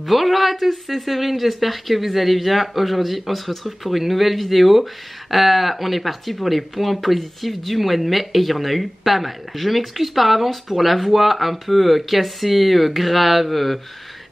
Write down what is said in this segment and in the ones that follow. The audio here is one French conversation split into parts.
Bonjour à tous, c'est Séverine, j'espère que vous allez bien. Aujourd'hui, on se retrouve pour une nouvelle vidéo. Euh, on est parti pour les points positifs du mois de mai et il y en a eu pas mal. Je m'excuse par avance pour la voix un peu euh, cassée, euh, grave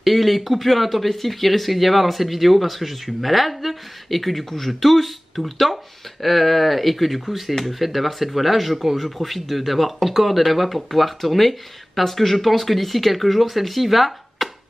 et les coupures intempestives qui risquent d'y avoir dans cette vidéo parce que je suis malade et que du coup je tousse tout le temps et que du coup c'est le fait d'avoir cette voix là je, je profite d'avoir encore de la voix pour pouvoir tourner parce que je pense que d'ici quelques jours celle-ci va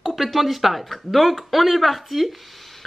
complètement disparaître. Donc on est parti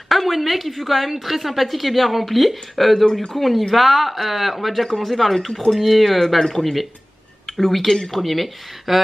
un mois de mai qui fut quand même très sympathique et bien rempli. Euh, donc du coup on y va. Euh, on va déjà commencer par le tout premier, euh, bah, le 1er mai. Le week-end du 1er mai.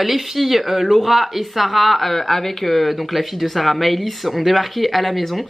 les filles Laura et Sarah avec donc la fille de Sarah Maëlys ont débarqué à la maison.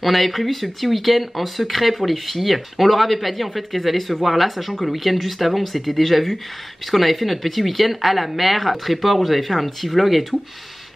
On avait prévu ce petit week-end en secret pour les filles. On leur avait pas dit en fait qu'elles allaient se voir là, sachant que le week-end juste avant on s'était déjà vu, puisqu'on avait fait notre petit week-end à la mer, très port où j'avais fait un petit vlog et tout.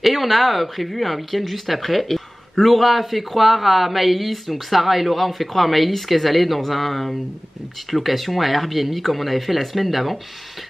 Et on a euh, prévu un week-end juste après. Et Laura a fait croire à Maëlys, donc Sarah et Laura ont fait croire à Maëlys qu'elles allaient dans un, une petite location à Airbnb comme on avait fait la semaine d'avant.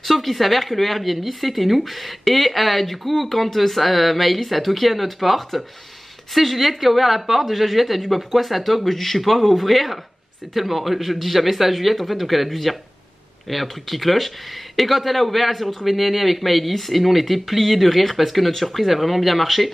Sauf qu'il s'avère que le Airbnb c'était nous. Et euh, du coup quand euh, Maëlys a toqué à notre porte, c'est Juliette qui a ouvert la porte. Déjà Juliette a dit bah pourquoi ça toque? Bah, Je dis je sais pas, va ouvrir. C'est tellement... Je dis jamais ça à Juliette en fait donc elle a dû dire il y a un truc qui cloche. Et quand elle a ouvert, elle s'est retrouvée nez avec Maëlys. Et nous, on était pliés de rire parce que notre surprise a vraiment bien marché.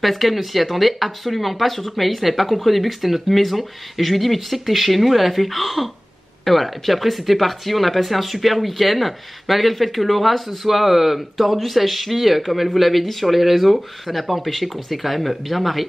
Parce qu'elle ne s'y attendait absolument pas. Surtout que Maëlys n'avait pas compris au début que c'était notre maison. Et je lui ai dit, mais tu sais que t'es chez nous Elle a fait, oh et voilà, et puis après c'était parti, on a passé un super week-end Malgré le fait que Laura se soit euh, tordu sa cheville Comme elle vous l'avait dit sur les réseaux Ça n'a pas empêché qu'on s'est quand même bien marré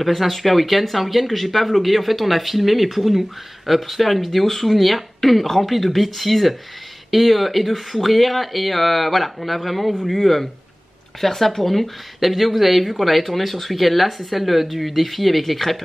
on a passé un super week-end. C'est un week-end que j'ai pas vlogué. En fait, on a filmé, mais pour nous, euh, pour se faire une vidéo souvenir remplie de bêtises et, euh, de fou rire. Et euh, voilà, on a vraiment voulu faire ça pour nous. La vidéo que vous avez vue qu'on avait tournée sur ce week-end là, c'est celle du défi avec les crêpes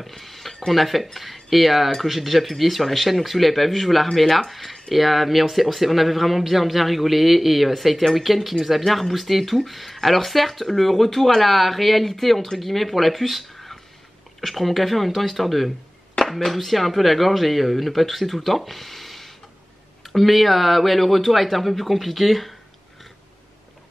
qu'on a fait et que j'ai déjà publié sur la chaîne. Donc si vous l'avez pas vu, je vous la remets là. Et mais on, on, on, avait vraiment bien bien rigolé et ça a été un week-end qui nous a bien reboosté et tout. Alors certes, le retour à la réalité entre guillemets pour la puce je prends mon café en même temps histoire de m'adoucir un peu la gorge et euh, ne pas tousser tout le temps. Mais euh, ouais, le retour a été un peu plus compliqué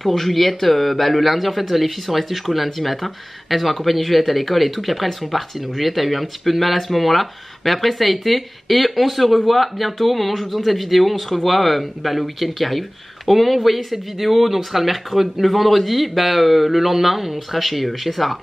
pour Juliette. Euh, bah, le lundi, en fait, les filles sont restées jusqu'au lundi matin. Elles ont accompagné Juliette à l'école et tout, puis après elles sont parties. Donc Juliette a eu un petit peu de mal à ce moment-là. Mais après, ça a été. Et on se revoit bientôt. Au moment où je vous tourne cette vidéo, on se revoit bah, le week-end qui arrive. Au moment où vous voyez cette vidéo, donc ce sera le mercredi, le vendredi, bah, le lendemain, on sera chez Sarah.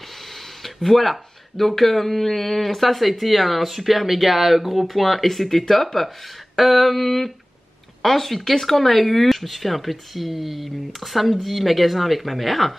Voilà. Donc euh, ça, ça a été un super méga gros point et c'était top. Euh, ensuite, qu'est-ce qu'on a eu? Je me suis fait un petit samedi magasin avec ma mère.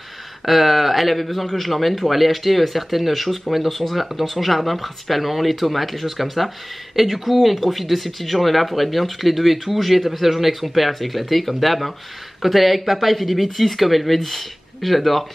Euh, elle avait besoin que je l'emmène pour aller acheter certaines choses pour mettre dans son, jardin principalement, les tomates, les choses comme ça. Et du coup on profite de ces petites journées là pour être bien toutes les deux et tout. A passé la journée avec son père, elle s'est éclatée comme d'hab. Hein. Quand elle est avec papa il fait des bêtises comme elle me dit. J'adore.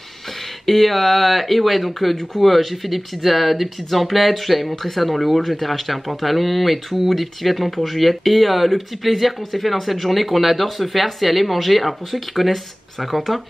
Et, euh, et, ouais donc euh, du coup euh, j'ai fait des petites, des petites emplettes, j'avais montré ça dans le hall, je m'étais racheté un pantalon et tout, des petits vêtements pour Juliette. Et le petit plaisir qu'on s'est fait dans cette journée qu'on adore se faire c'est aller manger, alors pour ceux qui connaissent Saint-Quentin,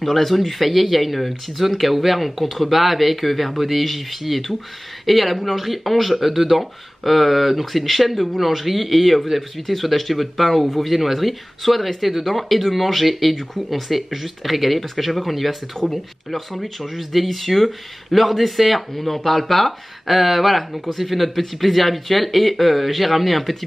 dans la zone du Fayet, il y a une petite zone qui a ouvert en contrebas avec Verbaudet, Jiffy et tout. Et il y a la boulangerie Ange dedans. Euh, donc c'est une chaîne de boulangerie et euh, vous avez la possibilité soit d'acheter votre pain ou vos viennoiseries, soit de rester dedans et de manger. Et du coup on s'est juste régalé parce qu'à chaque fois qu'on y va c'est trop bon. Leurs sandwichs sont juste délicieux. Leur dessert on n'en parle pas. Euh, voilà donc on s'est fait notre petit plaisir habituel et j'ai ramené un petit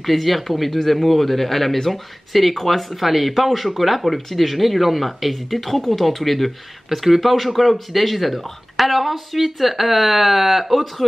plaisir pour mes deux amours à la maison. C'est les croissants, enfin les pains au chocolat pour le petit déjeuner du lendemain. Et ils étaient trop contents tous les deux parce que le pain au chocolat au petit déj ils adorent. Alors ensuite, euh, autre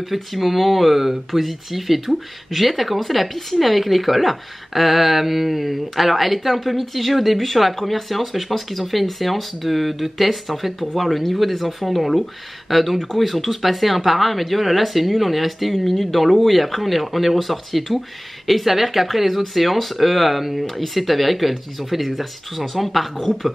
petit moment euh, positif et tout, Juliette a commencé la piscine avec l'école. Euh, alors elle était un peu mitigée au début sur la première séance, mais je pense qu'ils ont fait une séance de, test en fait pour voir le niveau des enfants dans l'eau. donc du coup ils sont tous passés un par un, elle m'a dit oh là là c'est nul, on est resté une minute dans l'eau et après on est, ressorti et tout. Et il s'avère qu'après les autres séances, il s'est avéré qu'ils ont fait des exercices tous ensemble par groupe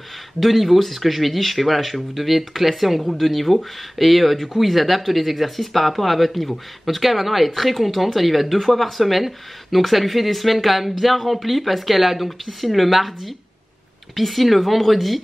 de niveau, c'est ce que je lui ai dit, je fais voilà, je vous devez être classé en groupe de niveau et euh, du coup ils adaptent les exercices par rapport à votre niveau. En tout cas maintenant elle est très contente, elle y va deux fois par semaine donc ça lui fait des semaines quand même bien remplies parce qu'elle a donc piscine le mardi, piscine le vendredi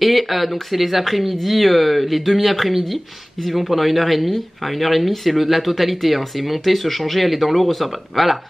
et euh, donc c'est les après-midi, euh, les demi-après-midi. Ils y vont pendant une heure et demie. Enfin une heure et demie c'est la totalité. Hein. C'est monter, se changer, aller dans l'eau, ressort. Voilà.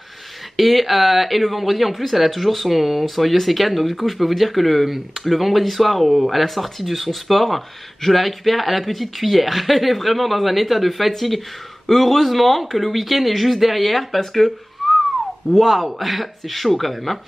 Et, euh, et, le vendredi en plus elle a toujours son, son Yosekan donc du coup je peux vous dire que le, vendredi soir à la sortie de son sport je la récupère à la petite cuillère. Elle est vraiment dans un état de fatigue. Heureusement que le week-end est juste derrière parce que waouh c'est chaud quand même hein.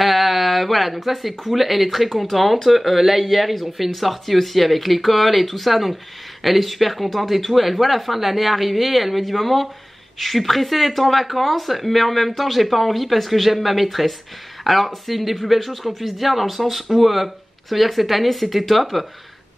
Euh, voilà, donc ça c'est cool, elle est très contente. Euh, là hier ils ont fait une sortie aussi avec l'école et tout ça, donc elle est super contente et tout. Elle voit la fin de l'année arriver, elle me dit maman, je suis pressée d'être en vacances, mais en même temps j'ai pas envie parce que j'aime ma maîtresse. Alors c'est une des plus belles choses qu'on puisse dire dans le sens où euh, ça veut dire que cette année c'était top.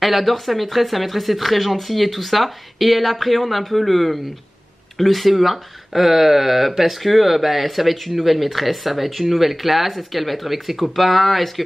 Elle adore sa maîtresse, sa maîtresse est très gentille et tout ça, et elle appréhende un peu le le CE1 euh, parce que euh, bah, ça va être une nouvelle maîtresse, ça va être une nouvelle classe, est-ce qu'elle va être avec ses copains, est-ce que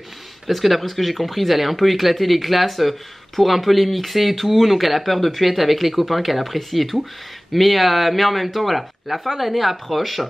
parce que d'après ce que j'ai compris ils allaient un peu éclater les classes euh, pour un peu les mixer et tout. Donc elle a peur de plus être avec les copains qu'elle apprécie et tout. Mais, mais en même temps voilà. La fin d'année approche.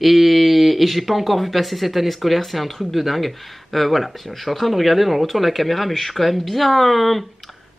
Et, et j'ai pas encore vu passer cette année scolaire. C'est un truc de dingue. Voilà. Je suis en train de regarder dans le retour de la caméra mais je suis quand même bien.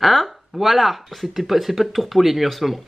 Hein? Voilà, c'est pas de tourpeau les nuits en ce moment.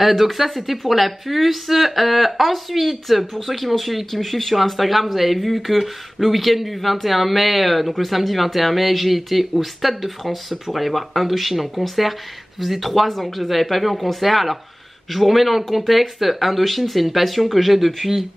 Euh, donc ça c'était pour la puce. Euh, ensuite, pour ceux qui, suivi, qui me suivent sur Instagram, vous avez vu que le week-end du 21 mai, euh, donc le samedi 21 mai, j'ai été au Stade de France pour aller voir Indochine en concert. Ça faisait 3 ans que je les avais pas vus en concert. Alors, je vous remets dans le contexte, Indochine c'est une passion que j'ai depuis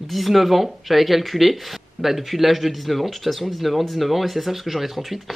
19 ans, j'avais calculé bah, depuis l'âge de 19 ans, de toute façon 19 ans, 19 ans, et c'est ça parce que j'en ai 38.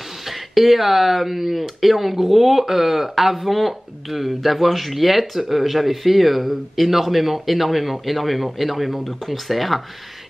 Et, euh, et en gros, euh, avant d'avoir Juliette, euh, j'avais fait euh, énormément, énormément, énormément, énormément de concerts.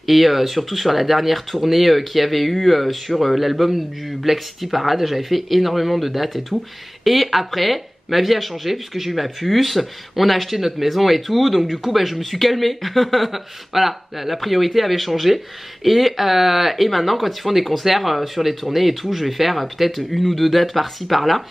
Et euh, surtout sur la dernière tournée qu'il y avait eu sur l'album du Black City Parade, j'avais fait énormément de dates et tout. Et après, ma vie a changé puisque j'ai eu ma puce, on a acheté notre maison et tout, donc du coup bah, je me suis calmée. voilà, la, priorité avait changé. Et, euh, et, maintenant quand ils font des concerts euh, sur les tournées et tout, je vais faire euh, peut-être une ou deux dates par-ci par-là.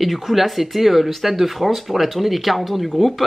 Et du coup là c'était le Stade de France pour la tournée des 40 ans du groupe.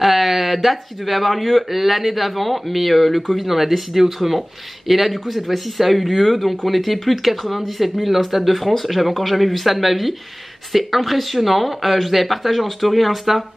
Date qui devait avoir lieu l'année d'avant, mais le Covid en a décidé autrement. Et là du coup cette fois-ci ça a eu lieu, donc on était plus de 97 000 dans Stade de France, j'avais encore jamais vu ça de ma vie. C'est impressionnant. Euh, je vous avais partagé en story Insta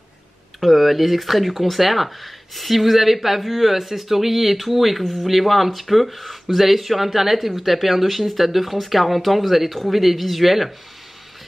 euh, les extraits du concert. Si vous n'avez pas vu euh, ces stories et tout et que vous voulez voir un petit peu, vous allez sur internet et vous tapez Indochine Stade de France 40 ans, vous allez trouver des visuels.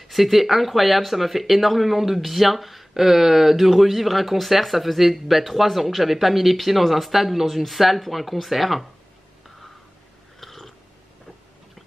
C'était incroyable, ça m'a fait énormément de bien de revivre un concert. Ça faisait bah, 3 ans que j'avais pas mis les pieds dans un stade ou dans une salle pour un concert.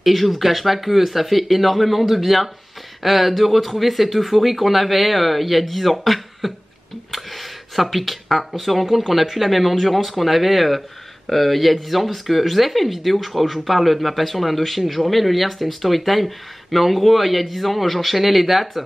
Et je vous cache pas que ça fait énormément de bien euh, de retrouver cette euphorie qu'on avait euh, il y a 10 ans. ça pique. Hein. On se rend compte qu'on n'a plus la même endurance qu'on avait euh, il y a 10 ans parce que je vous avais fait une vidéo je crois où je vous parle de ma passion d'Indochine. Je vous remets le lien, c'était une story time. Mais en gros, il y a 10 ans, j'enchaînais les dates.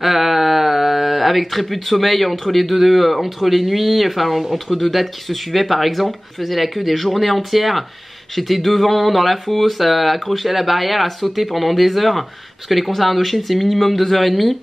Avec très peu de sommeil entre les deux, entre les nuits, enfin entre deux dates qui se suivaient par exemple. Je faisais la queue des journées entières J'étais devant dans la fosse, euh, accrochée à la barrière, à sauter pendant des heures. Parce que les concerts Indochine c'est minimum 2h30.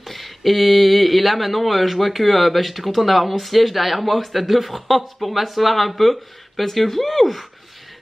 Et, et là maintenant euh, je vois que euh, bah, j'étais contente d'avoir mon siège derrière moi au Stade de France pour m'asseoir un peu. Parce que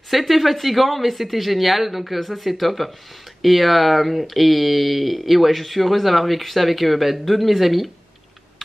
c'était fatigant mais c'était génial. Donc ça c'est top. Et, et, et, ouais je suis heureuse d'avoir vécu ça avec bah, deux de mes amis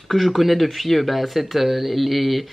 que je connais depuis bah, cette, les,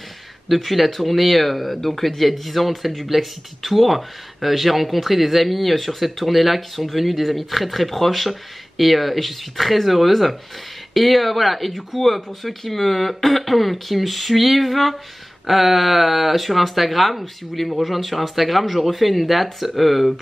depuis la tournée euh, d'il y a 10 ans, celle du Black City Tour. Euh, j'ai rencontré des amis euh, sur cette tournée là qui sont devenus des amis très très proches et, et je suis très heureuse. Et voilà, et du coup pour ceux qui me, qui me suivent sur Instagram ou si vous voulez me rejoindre sur Instagram, je refais une date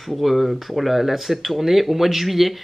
pour, pour la, cette tournée au mois de juillet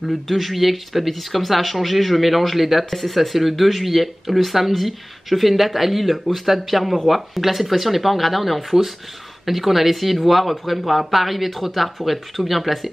le 2 juillet, que je dis pas de bêtises, comme ça a changé, je mélange les dates. C'est ça, c'est le 2 juillet, le samedi. Je fais une date à Lille, au stade Pierre-Mauroy. Donc là, cette fois-ci, on n'est pas en gradin, on est en fosse. On dit qu'on allait essayer de voir pour ne pas arriver trop tard pour être plutôt bien placé.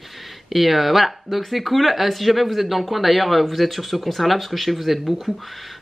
Et euh, voilà, donc c'est cool. Euh, si jamais vous êtes dans le coin, d'ailleurs, euh, vous êtes sur ce concert-là, parce que je sais que vous êtes beaucoup,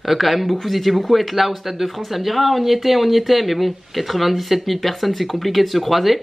quand même beaucoup, vous étiez beaucoup à être là au Stade de France, à me dire ah on y était, on y était, mais bon, 97 000 personnes, c'est compliqué de se croiser.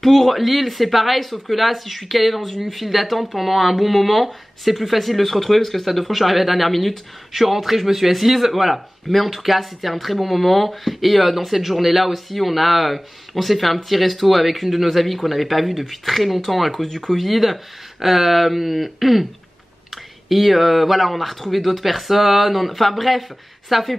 Pour Lille, c'est pareil, sauf que là, si je suis calée dans une file d'attente pendant un bon moment, c'est plus facile de se retrouver parce que Stade de France, je suis arrivée à la dernière minute, je suis rentrée, je me suis assise, voilà. Mais en tout cas, c'était un très bon moment. Et euh, dans cette journée-là aussi, on a, euh, on s'est fait un petit resto avec une de nos amies qu'on n'avait pas vue depuis très longtemps à cause du Covid. Euh, et voilà, on a retrouvé d'autres personnes. Enfin bref, ça fait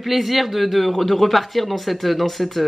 plaisir de, de, de repartir dans cette, dans cette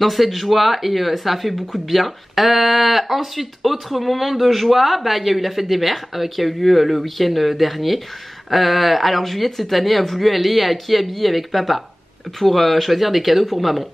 dans cette joie et euh, ça a fait beaucoup de bien. Euh, ensuite, autre moment de joie, bah il y a eu la fête des mères qui a eu lieu le week-end dernier. alors Juliette cette année a voulu aller à Kiabi avec papa pour euh, choisir des cadeaux pour maman.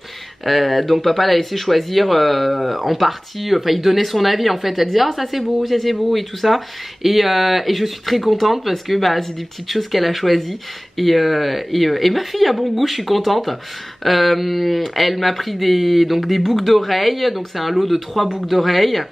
Euh, donc papa l'a laissé choisir euh, en partie, enfin il donnait son avis en fait, elle disait oh ça c'est beau, ça c'est beau et tout ça. Et, je suis très contente parce que bah, c'est des petites choses qu'elle a choisies. Et, et, et, ma fille a bon goût, je suis contente. elle m'a pris des, donc des boucles d'oreilles, donc c'est un lot de trois boucles d'oreilles,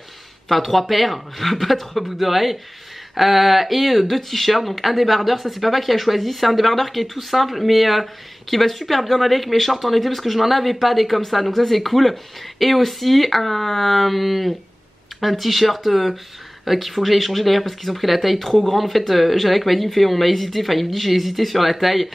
enfin trois paires, pas trois boucles d'oreilles. Euh, et deux t-shirts, donc un débardeur, ça c'est papa qui a choisi, c'est un débardeur qui est tout simple mais euh, qui va super bien aller avec mes shorts en été parce que je n'en avais pas des comme ça, donc ça c'est cool. Et aussi un, t-shirt... Euh, qu'il faut que j'aille changer d'ailleurs parce qu'ils ont pris la taille trop grande. En fait euh, Jarek m'a dit il me fait on a hésité. Enfin il me dit j'ai hésité sur la taille.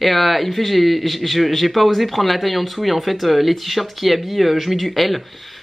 Et euh, il me fait j'ai pas osé prendre la taille en dessous. Et en fait les t-shirts qui habillent je mets du L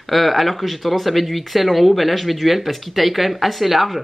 alors que j'ai tendance à mettre du XL en haut. Bah là je mets du L parce qu'il taille quand même assez large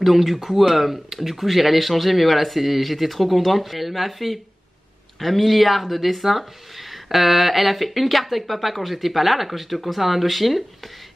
donc du coup, euh, coup j'irai les changer mais voilà j'étais trop contente. Elle m'a fait un milliard de dessins. Euh, elle a fait une carte avec papa quand j'étais pas là, là quand j'étais au concert d'Indochine.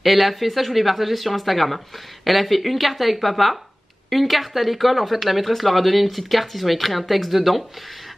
Elle a fait, ça je voulais partager sur Instagram. Hein. Elle a fait une carte avec papa, une carte à l'école. En fait la maîtresse leur a donné une petite carte, ils ont écrit un texte dedans.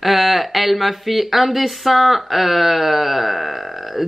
Euh, elle m'a fait un dessin euh,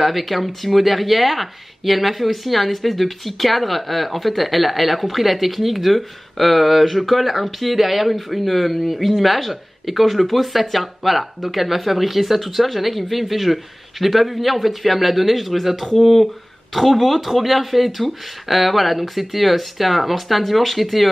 avec un petit mot derrière. Et elle m'a fait aussi un espèce de petit cadre. Euh, en fait, elle, a compris la technique de je colle un pied derrière une, image et quand je le pose, ça tient. Voilà. Donc elle m'a fabriqué ça toute seule. J'en ai qui me fait, il me fait, je, je l'ai pas vu venir. En fait, il fait me la donner. J'ai trouvé ça trop, trop beau, trop bien fait et tout. voilà. Donc c'était, c'était un, c'était un dimanche qui était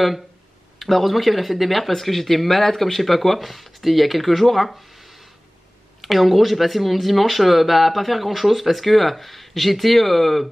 bah heureusement qu'il y avait la fête des mères parce que j'étais malade comme je sais pas quoi. C'était il y a quelques jours. Hein. Et en gros j'ai passé mon dimanche euh, bah, à pas faire grand chose parce que euh, j'étais euh,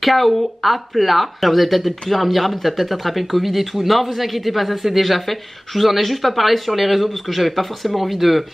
KO à plat. Alors vous allez peut-être être plusieurs à me dire ah peut-être attrapé le Covid et tout. Non vous inquiétez pas ça c'est déjà fait. Je vous en ai juste pas parlé sur les réseaux parce que j'avais pas forcément envie de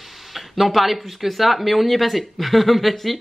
d'en parler plus que ça. Mais on y est passé. Merci.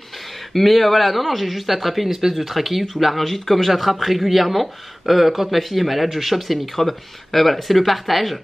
Mais euh, voilà non non j'ai juste attrapé une espèce de trachéite ou laryngite comme j'attrape régulièrement. Euh, quand ma fille est malade je chope ses microbes. Euh, voilà c'est le partage.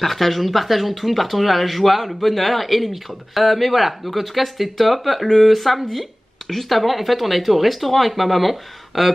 Partageons, nous partageons tout, nous partageons la joie, le bonheur et les microbes. mais voilà, donc en tout cas c'était top. Le samedi, juste avant, en fait on a été au restaurant avec ma maman.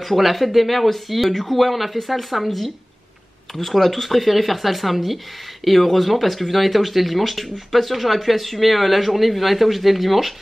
Pour la fête des mères aussi. Du coup ouais on a fait ça le samedi. Parce qu'on a tous préféré faire ça le samedi. Et heureusement parce que vu dans l'état où j'étais le dimanche, je suis pas sûre que j'aurais pu assumer euh, la journée vu dans l'état où j'étais le dimanche.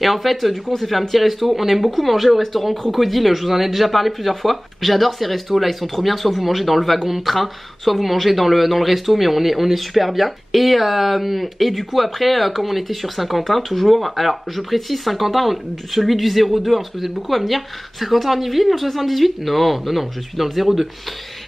Et en fait, du coup, on s'est fait un petit resto. On aime beaucoup manger au restaurant Crocodile. Je vous en ai déjà parlé plusieurs fois. J'adore ces restos là, ils sont trop bien. Soit vous mangez dans le wagon de train, soit vous mangez dans le, resto, mais on est, super bien. Et, euh, du coup, après, euh, comme on était sur Saint-Quentin, toujours. Alors, je précise Saint-Quentin, celui du 02, hein, parce que vous êtes beaucoup à me dire Saint-Quentin en Yvelines, dans le 78 Non, non, non, je suis dans le 02.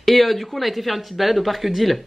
Et euh, du coup, on a été faire une petite balade au parc d'Île.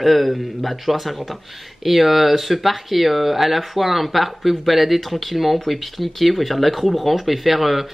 Euh, bah toujours à Saint-Quentin et euh, ce parc est à la fois un parc où vous pouvez vous balader tranquillement, vous pouvez pique-niquer, vous pouvez faire de l'acrobranche, vous pouvez faire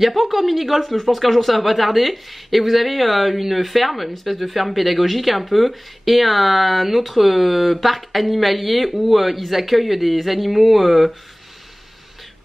il n'y a pas encore mini-golf mais je pense qu'un jour ça va pas tarder et vous avez une ferme, une espèce de ferme pédagogique un peu et un autre parc animalier où ils accueillent des animaux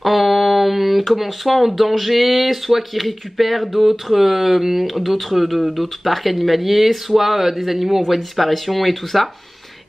en comment soit en danger, soit qui récupèrent d'autres euh, parcs animaliers, soit euh, des animaux en voie de disparition et tout ça.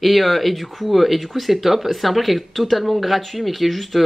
Et, euh, et du coup c'est top. C'est un parc qui est totalement gratuit mais qui est juste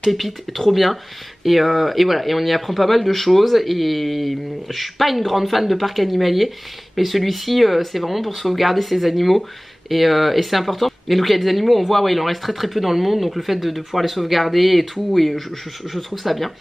pépite, trop bien. Et, et, voilà, et on y apprend pas mal de choses. Et je suis pas une grande fan de parcs animaliers, mais celui-ci c'est vraiment pour sauvegarder ces animaux. Et, et c'est important. Il y a des animaux, on voit, il en reste très très peu dans le monde, donc le fait de, pouvoir les sauvegarder et tout, et je, trouve ça bien.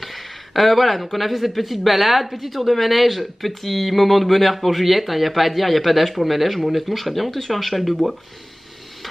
Euh, voilà, donc on a fait cette petite balade, petit tour de manège, petit moment de bonheur pour Juliette, il hein, n'y a pas à dire, il n'y a pas d'âge pour le manège, moi honnêtement je serais bien montée sur un cheval de bois.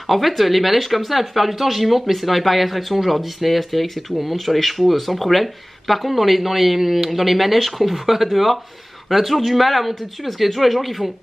En fait, les manèges comme ça, la plupart du temps j'y monte, mais c'est dans les parcs d'attractions genre Disney, Astérix et tout, on monte sur les chevaux euh, sans problème. Par contre, dans les, dans les, dans les manèges qu'on voit dehors, on a toujours du mal à monter dessus parce qu'il y a toujours les gens qui font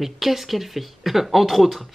mais qu'est-ce qu'elle fait Entre autres.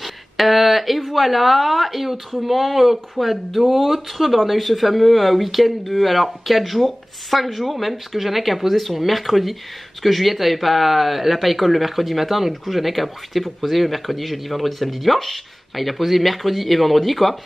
Euh, et voilà, et autrement, euh, quoi d'autre bah, On a eu ce fameux euh, week-end de, alors 4 jours, 5 jours même, puisque Janek a posé son mercredi, parce que Juliette avait pas, elle a pas école le mercredi matin, donc du coup Janek a profité pour poser le mercredi, jeudi, vendredi, samedi, dimanche. Enfin, il a posé mercredi et vendredi, quoi.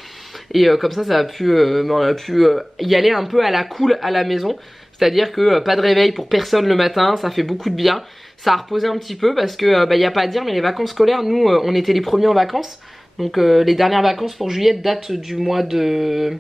Et comme ça, ça a pu, on a pu y aller un peu à la cool à la maison. C'est-à-dire que pas de réveil pour personne le matin, ça fait beaucoup de bien ça a reposé un petit peu parce que euh, bah il n'y a pas à dire mais les vacances scolaires nous euh, on était les premiers en vacances. Donc euh, les dernières vacances pour juillet datent du mois de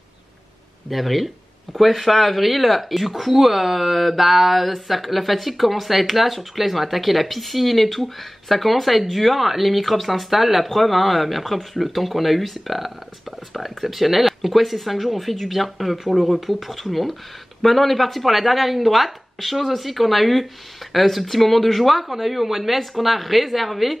d'avril. Donc ouais, fin avril. Du coup, euh, bah, la fatigue commence à être là. Surtout que là, ils ont attaqué la piscine et tout. Ça commence à être dur. Les microbes s'installent, la preuve. Hein. Mais après, le temps qu'on a eu, c'est pas, pas, pas, exceptionnel. Donc ouais, ces 5 jours ont fait du bien euh, pour le repos, pour tout le monde. Donc maintenant, on est parti pour la dernière ligne droite. Chose aussi qu'on a eu, euh, ce petit moment de joie qu'on a eu au mois de mai, qu'on a réservé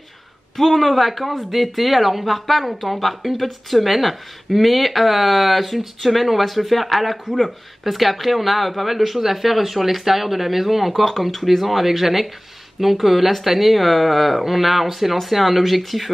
pour nos vacances d'été. Alors on part pas longtemps, on part une petite semaine, mais euh, c'est une petite semaine, on va se le faire à la cool, parce qu'après on a euh, pas mal de choses à faire sur l'extérieur de la maison, encore comme tous les ans avec Janek. Donc euh, là cette année, on, a, on s'est lancé un objectif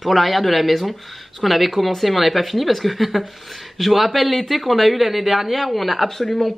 pour l'arrière de la maison, ce qu'on avait commencé mais on n'avait pas fini, parce que je vous rappelle l'été qu'on a eu l'année dernière, où on a absolument,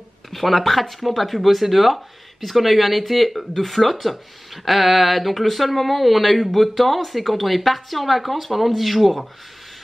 on a pratiquement pas pu bosser dehors, puisqu'on a eu un été de flotte. Euh, donc le seul moment où on a eu beau temps, c'est quand on est parti en vacances pendant 10 jours.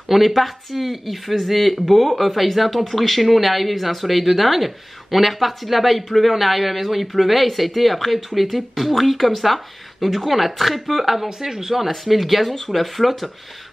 On est parti, il faisait beau, enfin il faisait un temps pourri chez nous, on est arrivé, il faisait un soleil de dingue. On est reparti de là-bas, il pleuvait, on est arrivé à la maison, il pleuvait et ça a été après tout l'été pourri comme ça. Donc du coup on a très peu avancé, je me souviens on a semé le gazon sous la flotte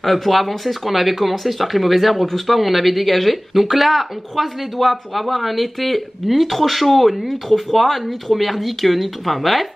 euh, pour avancer ce qu'on avait commencé, histoire que les mauvaises herbes repoussent pas où on avait dégagé. Donc là on croise les doigts pour avoir un été ni trop chaud, ni trop froid, ni trop merdique, ni trop... Enfin bref,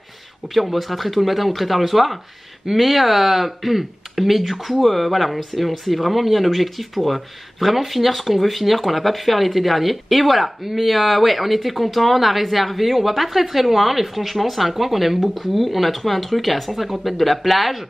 au pire on bossera très tôt le matin ou très tard le soir. Mais... Euh... Mais du coup, euh, voilà, on s'est vraiment mis un objectif pour euh, vraiment finir ce qu'on veut finir, qu'on n'a pas pu faire l'été dernier. Et voilà, mais euh, ouais, on était content, on a réservé, on va pas très très loin, mais franchement, c'est un coin qu'on aime beaucoup. On a trouvé un truc à 150 mètres de la plage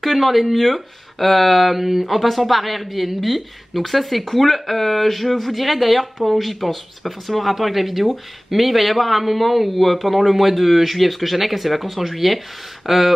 que demander de mieux euh, en passant par Airbnb. Donc ça c'est cool. Euh, je vous dirai d'ailleurs pendant que j'y pense. C'est pas forcément rapport avec la vidéo mais il va y avoir un moment où euh, pendant le mois de juillet parce que Janek a ses vacances en juillet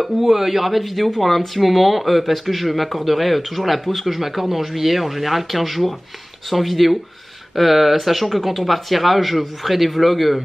où il y aura pas de vidéo pendant un petit moment parce que je m'accorderai toujours la pause que je m'accorde en juillet en général 15 jours sans vidéo. Sachant que quand on partira je vous ferai des vlogs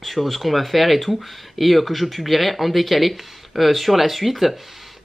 sur ce qu'on va faire et tout et que je publierai en décalé sur la suite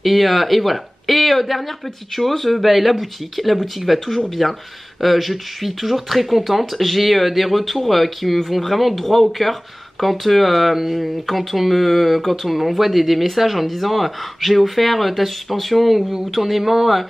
euh, et, voilà. Et euh, dernière petite chose, euh, bah, la boutique. La boutique va toujours bien. je suis toujours très contente. J'ai des retours qui me vont vraiment droit au cœur. Quand, quand on me quand on m'envoie des, messages en me disant j'ai offert ta suspension ou, ton aimant à,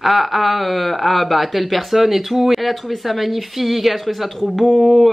à, à, bah, telle personne et tout. Elle a trouvé ça magnifique, elle a trouvé ça trop beau.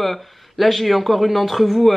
là j'ai eu encore une d'entre vous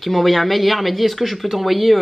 qui m'a envoyé un mail hier, elle m'a dit est-ce que je peux t'envoyer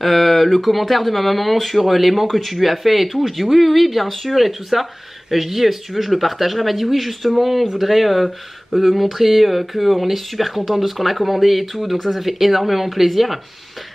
euh, le commentaire de ma maman sur euh, l'aimant que tu lui as fait et tout. Je dis oui, oui, bien sûr et tout ça. Je dis si tu veux je le partagerai. Elle m'a dit oui justement on voudrait euh, montrer qu'on est super content de ce qu'on a commandé et tout. Donc ça ça fait énormément plaisir.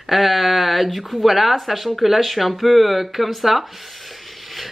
du coup voilà, sachant que là je suis un peu comme ça.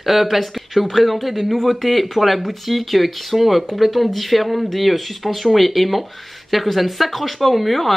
parce que je vais vous présenter des nouveautés pour la boutique qui sont complètement différentes des suspensions et aimants. C'est-à-dire que ça ne s'accroche pas au mur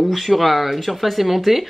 ou sur une surface aimantée.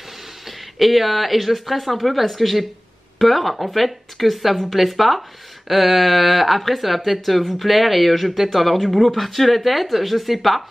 Euh, et, je stresse un peu parce que j'ai peur en fait que ça vous plaise pas. Euh, après ça va peut-être vous plaire et je vais peut-être avoir du boulot par-dessus la tête, je sais pas.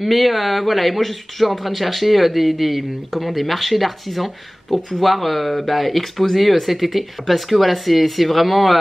Mais euh, voilà, et moi je suis toujours en train de chercher des, comment, des marchés d'artisans pour pouvoir bah, exposer cet été. Parce que voilà, c'est vraiment,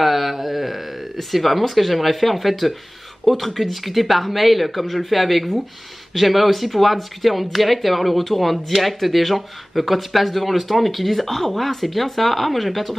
c'est vraiment ce que j'aimerais faire en fait, autre que discuter par mail comme je le fais avec vous. J'aimerais aussi pouvoir discuter en direct et avoir le retour en direct des gens euh, quand ils passent devant le stand et qu'ils disent Oh waouh c'est bien ça, ah moi j'aime pas trop.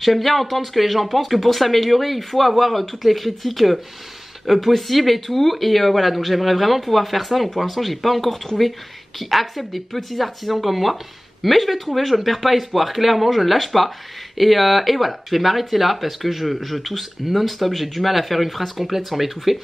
j'aime bien entendre ce que les gens pensent, que pour s'améliorer il faut avoir euh, toutes les critiques euh, possibles et tout. Et voilà donc j'aimerais vraiment pouvoir faire ça. Donc pour l'instant j'ai pas encore trouvé qui accepte des petits artisans comme moi. Mais je vais trouver, je ne perds pas espoir, clairement je ne lâche pas. Et, voilà, je vais m'arrêter là parce que je, je tousse non-stop, j'ai du mal à faire une phrase complète sans m'étouffer.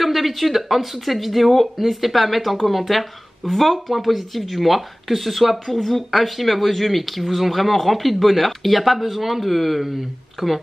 Comme d'habitude, en dessous de cette vidéo, n'hésitez pas à mettre en commentaire vos points positifs du mois, que ce soit pour vous infime à vos yeux mais qui vous ont vraiment rempli de bonheur. Il n'y a pas besoin de... comment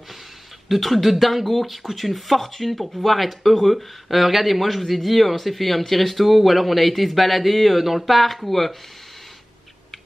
de trucs de dingo qui coûtent une fortune pour pouvoir être heureux. Euh, regardez, moi je vous ai dit, on s'est fait un petit resto ou alors on a été se balader euh, dans le parc ou... Euh,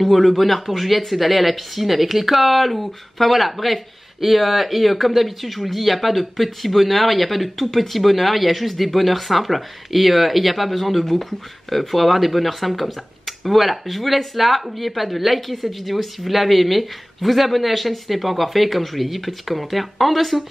ou le bonheur pour Juliette c'est d'aller à la piscine avec l'école ou... Enfin voilà, bref. Et, euh, euh, comme d'habitude, je vous le dis, il n'y a pas de petit bonheur, il n'y a pas de tout petit bonheur, il y a juste des bonheurs simples. Et euh, il n'y a pas besoin de beaucoup pour avoir des bonheurs simples comme ça. Voilà, je vous laisse là. N'oubliez pas de liker cette vidéo si vous l'avez aimé. Vous abonner à la chaîne si ce n'est pas encore fait. Et comme je vous l'ai dit, petit commentaire en dessous.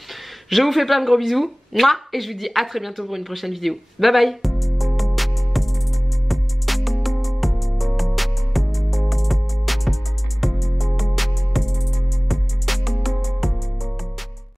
Je vous fais plein de gros bisous. Et je vous dis à très bientôt pour une prochaine vidéo. Bye bye